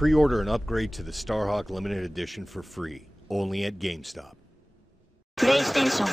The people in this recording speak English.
Pre order an upgrade to the Starhawk Limited Edition for free, only at GameStop. PlayStation